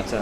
আচ্ছা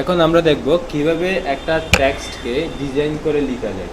এখন আমরা দেখব কীভাবে একটা টেক্সটকে ডিজাইন করে লেখা যায়।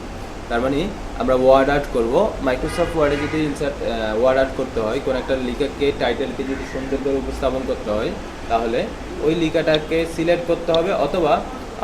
তার মানে আমরা ওয়ার্ড আর্ট করব। মাইক্রোসফট ওয়ার্ডে যদি ইনসার্ট ওয়ার্ড আর্ট করতে হয়, কোনো একটা লেখাকে টাইটেলকে যদি সুন্দর করে উপস্থাপন করতে হয়, তাহলে ওই লেখাটাকে সিলেক্ট করতে হবে অথবা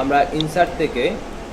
আমরা ইনসার্ট থেকে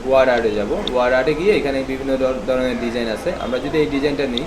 ওয়ার্ড আর্টে যাব। ওয়ার্ড আর্টে গিয়ে এখানে বিভিন্ন ধরনের ডিজাইন আছে। আমরা যদি এই ডিজাইনটা নিই,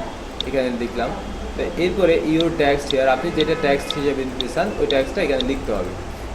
এখানে লিখলাম। তো এরপরে ইউর ট্যাক্স হেয়ার আপনি যেটা ট্যাক্স হিসেবে দিতে চান, ওই ট্যাক্সটা এখানে লিখতে হবে।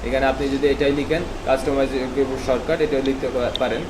এখানে আপনি যদি এটাই লিখেন কাস্টমাইজ শর্টকাট এটাও লিখতে পারেন।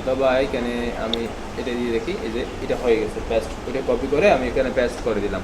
অথবা এখানে আমি এটা দিয়ে দেখি, এই যে এটা হয়ে গেছে পেস্ট ওটা কপি করে আমি এখানে পেস্ট করে দিলাম।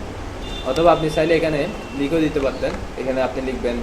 অথবা আপনি চাইলে এখানে লিখেও দিতে পারতেন। এখানে আপনি লিখবেন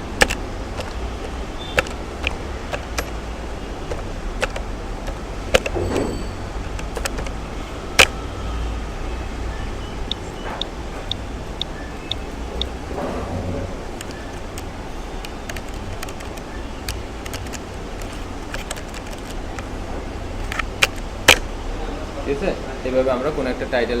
ঠিক আছে এভাবে আমরা কোনো একটা টাইটেল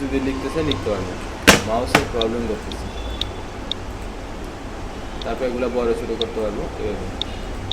যদি লিখতে চাই লিখতে পারব। মাউসের প্রবলেম করতেছে। তারপর এগুলো বড় ছোটো করতে পারব, এভাবে।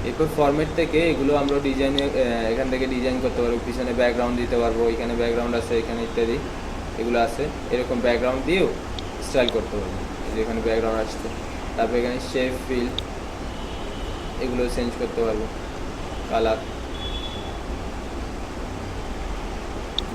এরপর ফরম্যাট থেকে এগুলো আমরা ডিজাইনে এখান থেকে ডিজাইন করতে পারব, পিছনে ব্যাকগ্রাউন্ড দিতে পারব, এখানে ব্যাকগ্রাউন্ড আছে, এখানে ইত্যাদি, এগুলো আছে। এরকম ব্যাকগ্রাউন্ড দিয়েও স্টাইল করতে পারব এখানে ব্যাকগ্রাউন্ড আসছে। তারপর এখানে শেপ ফিল এগুলো চেঞ্জ করতে পারব কালার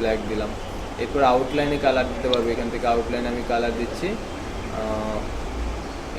ব্ল্যাক দিলাম। এরপর আউটলাইনে কালার দিতে পারব, এখান থেকে আউটলাইনে আমি কালার দিচ্ছি।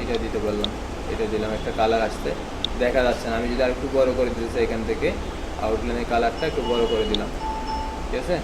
এটা দিতে পারলাম, এটা দিলাম, একটা কালার আসতে দেখা যাচ্ছে না, আমি যদি আরেকটু বড় করে দিতে চাই এখান থেকে আউটলাইনের কালারটা একটু বড় করে দিলাম। ঠিক আছে?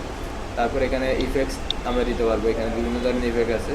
তারপর এখানে ইফেক্টস আমরা দিতে পারব, এখানে বিভিন্ন ধরনের ইফেক্ট আছে।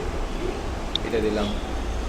এটা দিলাম।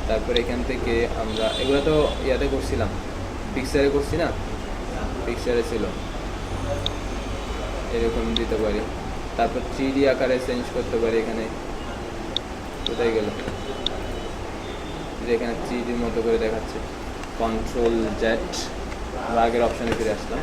তারপর এখান থেকে আমরা, এগুলো তো ইয়াতে করছিলাম। পিকচারে করছি না? পিকচারে ছিল। এরকম দিতে পারি। তারপর থ্রি ডি আকারে চেঞ্জ করতে পারি এখানে। কোথায় গেল? এখানে থ্রি ডির মতো করে দেখাচ্ছে। কন্ট্রোল জেট আমরা আগের অপশানে ফিরে আসলাম।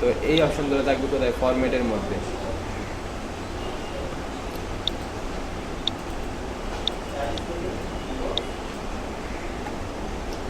তো এই অপশনগুলো থাকবে কোথায়? ফরম্যাটের মধ্যে।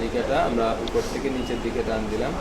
লেখাটা আমরা উপর থেকে নিচের দিকে টান দিলাম।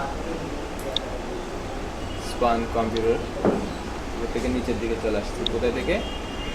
স্পান কম্পিউটার উপর থেকে নিচের দিকে চলে আসছে। কোথায় থেকে?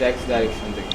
ট্যাক্স ডাইরেকশন থেকে।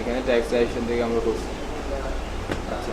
এখানে ট্যাক্স ডাইরেকশন থেকে আমরা করছি। আচ্ছা।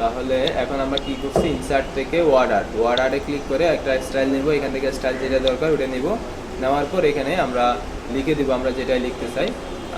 তাহলে এখন আমরা কি করছি? ইনসার্ট থেকে ওয়ার্ড আর্ট ওয়ার্ড আর্টে ক্লিক করে একটা স্টাইল নিব। এখান থেকে স্টাইল যেটা দরকার ওটা নিব। নেওয়ার পর এখানে আমরা লিখে দিব, আমরা যেটাই লিখতে চাই।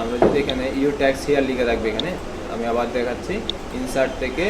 আমরা যদি এখানে ইউ ট্যাক্স হিয়ার লিখে থাকবে এখানে, আমি আবার দেখাচ্ছি। ইনসার্ট থেকে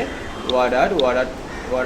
word art word art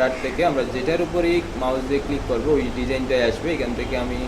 art থেকে আমরা যেটার উপরেই মাউস দিয়ে ক্লিক করব, ওই ডিজাইনটাই আসবে। এখান থেকে আমি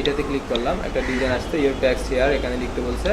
এটাতে ক্লিক করলাম। একটা ডিজাইন আসছে ইউর ট্যাক্স হেয়ার এখানে লিখতে বলছে,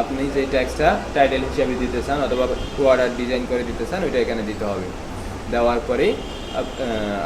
আপনি যে ট্যাক্সটা টাইটেল হিসাবে দিতে চান অথবা আর্ট ডিজাইন করে দিতে চান, ওইটা এখানে দিতে হবে। দেওয়ার পরেই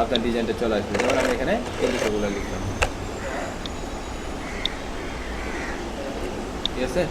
আপনার ডিজাইনটা চলে আসবে। যেমন আমি এখানে এই লেখাগুলো লিখলাম। ঠিক আছে?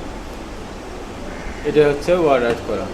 এটা হচ্ছে ওয়ার্ড আর্ট করা।